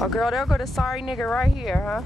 Oh, girl, there go the sorry nigga right here, huh?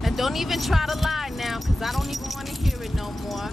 And don't even try to lie now, because I don't even want to hear it no more.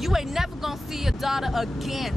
You ain't never gonna see your daughter again.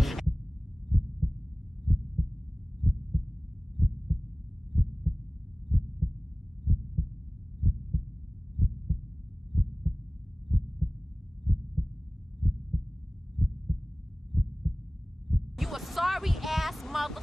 sorry ass mother.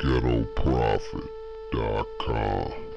GhettoProfitt.com